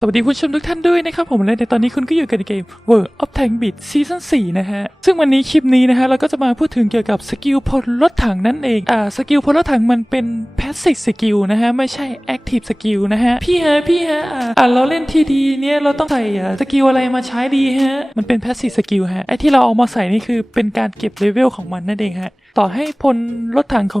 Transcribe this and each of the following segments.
สวัสดีคุณผู้ชมทุกท่านด้วยนะครับผมและในตอนนี้คุณก็อยู่กับในเกม World of Tank Beat Season 4 นะฮะ ซึ่งวันนี้คลิปนี้นะฮะ เราก็จะมาพูดถึงเกี่ยวกับสกิลพลรถถังนั่นเอง อ่า สกิลพลรถถังมันเป็น Passive Skill นะฮะ ไม่ใช่ Active Skill นะฮะ พี่ฮะ พี่ฮะ อ่าเราเล่นทีดีเนี่ย เราต้องใส่สกิลอะไรมาใช้ดีฮะ มันเป็น Passive Skill ฮะ ไอที่เราเอามาใส่นี่คือเป็นการเก็บเลเวลของมันนั่นเองฮะต่อให้พลรถถังขอ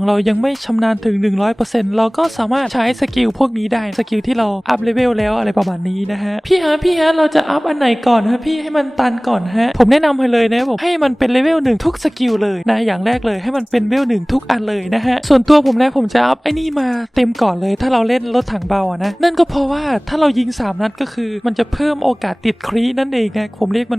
งเรายังไม่ชำนาญถึง 100%เราก็สามารถใช้สกิลพวกนี้ได้ สกิลที่เราอัพเลเวลแล้วอะไรประมาณนี้นะฮะ พี่ฮะพี่ฮะเราจะอัพอันไหนก่อนฮะพี่ให้มันตันก่อนฮะ ผมแนะนำให้เลยนะผมให้มันเป็นเลเวลหนึ่งทุกสกิลเลยนะอย่างแรกเลยให้มันเป็นเลเวลหนึ่งทุกอันเลยนะฮะ ส่วนตัวผมนะผมจะอัพไอ้นี่มาเต็มก่อนเลยถ้าเราเล่นรถถังเบาอะนะนั่นก็เพราะว่าถ้าเรายิง 3 นัดก็คือมันจะเพิ่มโอกาสติดครีนั่นเองนะผมเรียกมั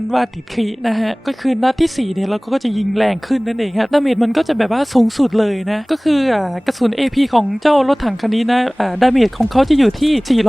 นว่าติดครีนะฮะก็คือนัดที่สี่เนี่ยเราก็จะยิงแรงขึ้นนั่นเองฮะดาเมจมันก็จะแบบว่าสูงสุดเลยนะก็คืออ่ากระสุน AP ของเจ้ารถถังคันนี้นะอ่าดาเมจของเขาจะอยู่ที่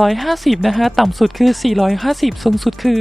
450 นะฮะต่ำสุดคือ 450 สูงสุดคือ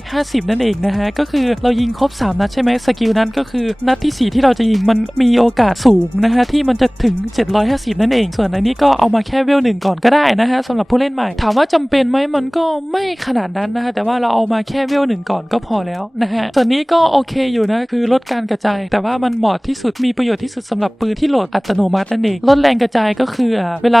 750 นั่นเองนะฮะ ก็คือเรายิงครบ 3 นัดใช่ไหมสกิลนั้นก็คือนัดที่ 4 ที่เราจะยิงมันมีโอกาสสูงนะฮะ ที่มันจะถึง 750 นั่นเอง ส่วนอันนี้ก็เอามาแค่เวลหนึ่งก่อนก็ได้นะฮะสำหรับผู้เล่นใหม่ ถามว่าจำเป็นไหมมันก็ไม่ขนาดนั้นนะฮะแต่ว่าเราเอามาแค่เวลหนึ่งก่อนก็พอแล้วนะฮะส่วนนี้ก็โอเคอยู่นะคือลดการกระจาย แต่ว่ามันเหมาะที่สุดมีประโยชน์ที่สุดสำหรับปืนที่โหลดอัตโนมัตินั่นเองลดแรงกระจายก็คืออ่าเวลา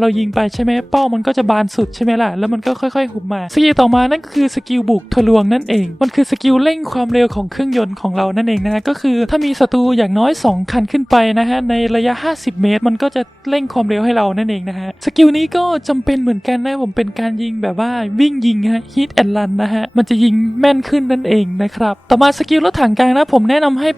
เรายิงไปใช่ไหมเป้ามันก็จะบานสุดใช่ไหมล่ะแล้วมันก็ค่อย ๆหุบมาสกิลต่อมานั่นก็คือสกิลบุกทะลวงนั่นเอง มันคือสกิลเร่งความเร็วของเครื่องยนต์ของเรานั่นเองนะฮะก็คือถ้ามีศัตรูอย่างน้อย 2 คันขึ้นไปนะฮะในระยะ 50 เมตร มันก็จะเร่งความเร็วให้เรานั่นเองนะฮะสกิลนี้ก็จำเป็นเหมือนกันนะผมเป็นการยิงแบบว่าวิ่งยิงฮะ hit and run นะฮะมันจะยิงแม่นขึ้นนั่นเองนะครับต่อมาสกิลรถถังกลางนะผมแนะนำให้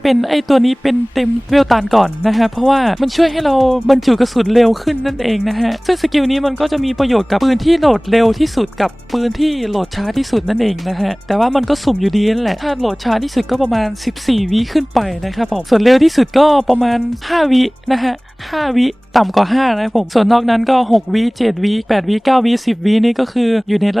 เป็นไอตัวนี้เป็นเต็มเวลตานก่อนนะฮะเพราะว่ามันช่วยให้เราบรรจุกระสุนเร็วขึ้นนั่นเองนะฮะซึ่งสกิลนี้มันก็จะมีประโยชน์กับปืนที่โหลดเร็วที่สุดกับปืนที่โหลดช้าที่สุดนั่นเองนะฮะ แต่ว่ามันก็สุ่มอยู่ดีนั่นแหละ ถ้าโหลดช้าที่สุดก็ประมาณ 14วิขึ้นไปนะครับผม ส่วนเร็วที่สุดก็ประมาณ 5วินะฮะ5วิ ต่ำกว่า 5 นะผม ส่วนนอกนั้นก็ 6วิ7วิ8วิ9วิ10วินี่ก็คืออยู่ในร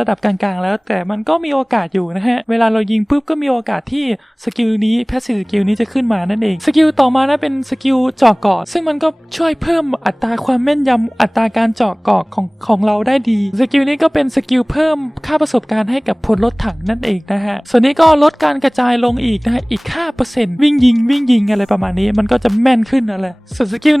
ะดับกลางๆ แล้ว แต่มันก็มีโอกาสอยู่นะฮะ เวลาเรายิงปุ๊บก็มีโอกาสที่สกิลนี้แพสซีฟสกิลนี้จะขึ้นมานั่นเอง สกิลต่อมานะเป็นสกิลเจาะเกาะซึ่งมันก็ช่วยเพิ่มอัตราความแม่นยำอัตราการเจาะเกาะของของเราได้ดี สกิลนี้ก็เป็นสกิลเพิ่มค่าประสบการณ์ให้กับพลรถถังนั่นเองนะฮะ ส่วนนี้ก็ลดการกระจายลงอีกนะฮะอีก 5%วิ่งยิงวิ่งยิงอะไรประมาณนี้มันก็จะแม่นขึ้นนั่นแหละส่วนสกิล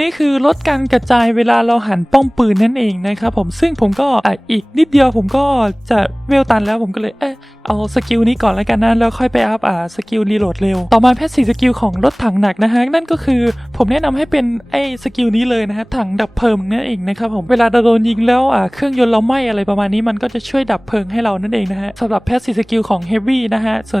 นี้คือลดการกระจเวลาเราหันป้อมปืนนั่นเองนะครับผมซึ่งผมก็อีกนิดเดียวผมก็จะเวลตันแล้วผมก็เลยเออเอาสกิลนี้ก่อนแล้วกันนะแล้วค่อยไปอัพอ่าสกิลรีโหลดเร็ว ต่อมาแพทสีสกิลของรถถังหนักนะฮะนั่นก็คือผมแนะนำให้เป็นไอ้สกิลนี้เลยนะฮะถังดับเพลิงนั่นเองนะครับผมเวลาเราโดนยิงแล้วอ่าเครื่องยนต์เราไหม้อะไรประมาณนี้มันก็จะช่วยดับเพลิงให้เรานั่นเองนะฮะสำหรับแพทสีสกิลของเฮฟวี่นะฮะส่ว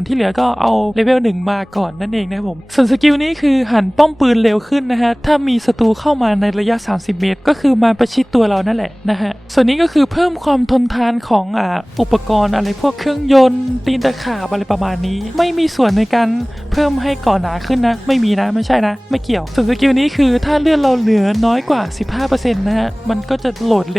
นที่เหลือก็เอาเลเวลหนึ่งมาก่อนนั่นเองนะผมส่วนสกิลนี้คือหันป้อมปืนเร็วขึ้นนะฮะถ้ามีศัตรูเข้ามาในระยะ30 เมตร ก็คือมาประชิดตัวเรานั่นแหละนะฮะ ส่วนนี้ก็คือเพิ่มความทนทานของอ่าอุปกรณ์อะไรพวกเครื่องยนต์ ตีนตะขาบอะไรประมาณนี้ ไม่มีส่วนในการเพิ่มให้ก่อหนาขึ้นนะ ไม่มีนะไม่ใช่นะ ไม่เกี่ยว ส่วนสกิลนี้คือถ้าเลือดเราเหลือน้อยกว่า 15%นะฮะมันก็จะโหลดเ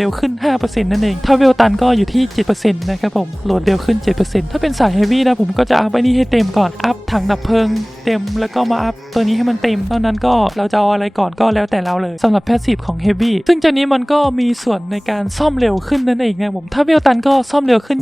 ร็วขึ้น 5%นั่นเอง ถ้าเวลตันก็อยู่ที่ 7%นะครับผมโหลดเร็วขึ้น 7%ถ้าเป็นสายเฮฟวี่นะผมก็จะอัพไอ้นี่ให้เต็มก่อนอัพถังดับเพลิงเต็มแล้วก็มาอัพตัวนี้ให้มันเต็มเท่านั้นก็เราจะเอาอะไรก่อนก็แล้วแต่เราเลยสำหรับแพสซีฟของ Heavy ซึ่งเจ้านี้มันก็มีส่วนในการซ่อมเร็วขึ้นนั่นเองนะผม ถ้าเวลตันก็ซ่อมเร็วขึ้น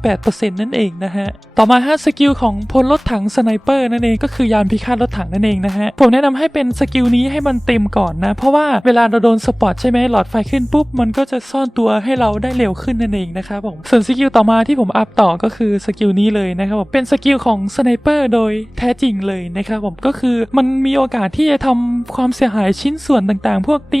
28%นั่นเองนะฮะ ต่อมาฮะสกิลของพลรถถังสไนเปอร์นั่นเองก็คือยานพิฆาตรถถังนั่นเองนะฮะ ผมแนะนำให้เป็นสกิลนี้ให้มันเต็มก่อนนะ เพราะว่าเวลาเราโดนสปอตใช่ไหมหลอดไฟขึ้นปุ๊บมันก็จะซ่อนตัวให้เราได้เร็วขึ้นนั่นเองนะครับผม ส่วนสกิลต่อมาที่ผมอัพต่อก็คือสกิลนี้เลยนะครับผมเป็นสกิลของสไนเปอร์โดยแท้จริงเลยนะครับผมก็คือมันมีโอกาสที่จะทำความเสียหายชิ้นส่วนต่างๆ พวกตี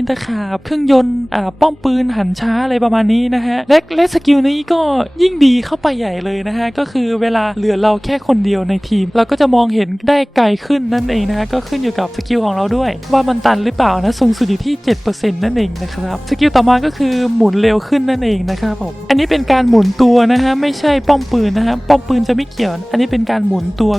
นตะขาบเครื่องยนต์อ่าป้อมปืนหันช้าอะไรประมาณนี้นะฮะและและสกิลนี้ก็ยิ่งดีเข้าไปใหญ่เลยนะฮะก็คือเวลาเหลือเราแค่คนเดียวในทีม เราก็จะมองเห็นได้ไกลขึ้นนั่นเองนะฮะก็ขึ้นอยู่กับสกิลของเราด้วย ว่ามันตันหรือเปล่านะสูงสุดอยู่ที่ 7%นั่นเองนะครับสกิลต่อมาก็คือหมุนเร็วขึ้นนั่นเองนะครับผมอันนี้เป็นการหมุนตัวนะฮะไม่ใช่ป้อมปืนนะฮะป้อมปืนจะไม่เกี่ยว อันนี้เป็นการหมุนตัว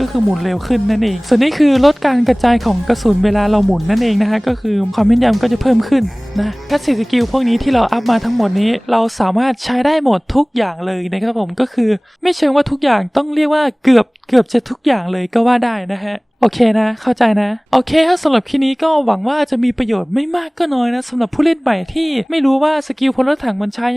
ก็คือหมุนเร็วขึ้นนั่นเอง ส่วนนี้คือลดการกระจายของกระสุนเวลาเราหมุนนั่นเองนะฮะก็คือความแม่นยำก็จะเพิ่มขึ้น นะแพสซีสกิลพวกนี้ที่เราอัพมาทั้งหมดนี้ เราสามารถใช้ได้หมดทุกอย่างเลยนะครับผมก็คือไม่เชิงว่าทุกอย่างต้องเรียกว่าเกือบเกือบจะทุกอย่างเลยก็ว่าได้นะฮะ โอเคนะ เข้าใจนะ โอเคถ้าสำหรับคลิปนี้ก็หวังว่าจะมีประโยชน์ไม่มากก็น้อยนะสำหรับผู้เล่นใหม่ที่ไม่รู้ว่าสกิลพลรถถังมันใช้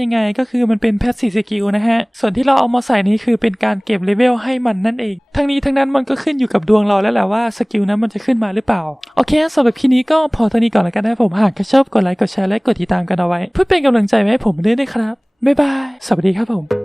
ยังไง ก็คือมันเป็นแพสซีฟสกิลนะฮะ ส่วนที่เราเอามาใส่นี้คือเป็นการเก็บเลเวลให้มันนั่นเอง ทั้งนี้ทั้งนั้นมันก็ขึ้นอยู่กับดวงเราแล้วแหละว่าสกิลนั้นมันจะขึ้นมาหรือเปล่า โอเคสำหรับคลิปนี้ก็พอเท่านี้ก่อนแล้วกันนะผมหากชอบกดไลค์กดแชร์และกดติดตามกันเอาไว้ เพื่อเป็นกำลังใจให้ผมด้วยนะครับบ๊ายบายสวัสดีครับผม